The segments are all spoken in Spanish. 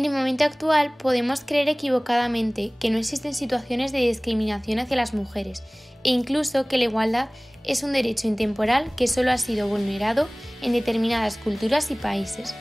En el momento actual podemos creer equivocadamente que no existen situaciones de discriminación hacia las mujeres e incluso que la igualdad es un derecho intemporal que solo ha sido vulnerado en determinadas culturas y países.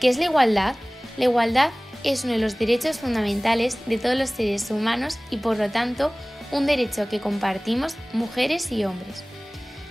¿Qué es la igualdad? La igualdad es uno de los derechos fundamentales de todos los seres humanos y por lo tanto un derecho que compartimos mujeres y hombres.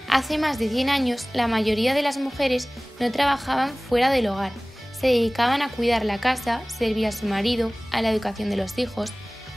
Hace más de 100 años la mayoría de las mujeres no trabajaban fuera del hogar, se dedicaban a cuidar la casa, servir a su marido, a la educación de los hijos.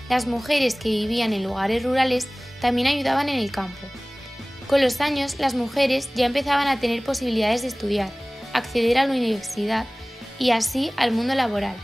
Las mujeres que vivían en lugares rurales también ayudaban en el campo. Con los años las mujeres ya empezaban a tener posibilidades de estudiar, acceder a la universidad y así al mundo laboral.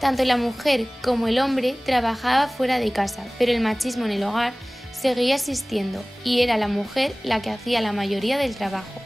Tanto la mujer como el hombre trabajaba fuera de casa, pero el machismo en el hogar seguía existiendo y era la mujer la que hacía la mayoría del trabajo.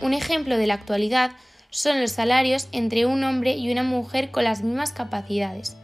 Un ejemplo de la actualidad son los salarios entre un hombre y una mujer con las mismas capacidades.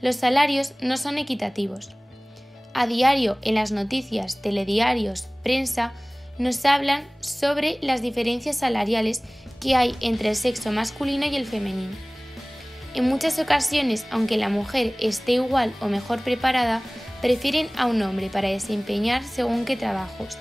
Los salarios no son equitativos. A diario en las noticias, telediarios, prensa, nos hablan sobre las diferencias salariales que hay entre el sexo masculino y el femenino. En muchas ocasiones, aunque la mujer esté igual o mejor preparada, prefieren a un hombre para desempeñar según qué trabajos.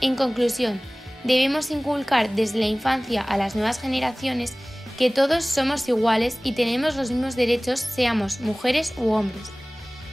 En conclusión, debemos inculcar desde la infancia a las nuevas generaciones que todos somos iguales y tenemos los mismos derechos seamos mujeres u hombres.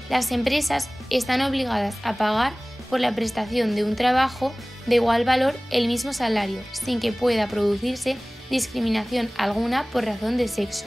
Las empresas están obligadas a pagar por la prestación de un trabajo de igual valor el mismo salario, sin que pueda producirse discriminación alguna por razón de sexo.